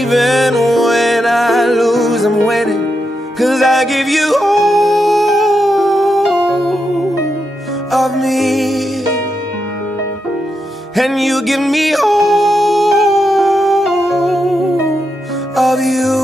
Even when I lose I'm winning. Cause I give you all of me. And you give me all of you.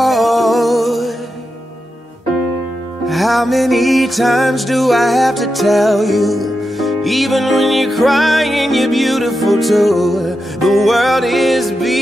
Oh. How many times do I have to tell you? Even when you're crying you're beautiful too. The world is beating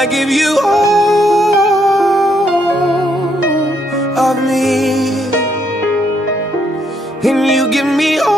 I give you all of me. And you give me all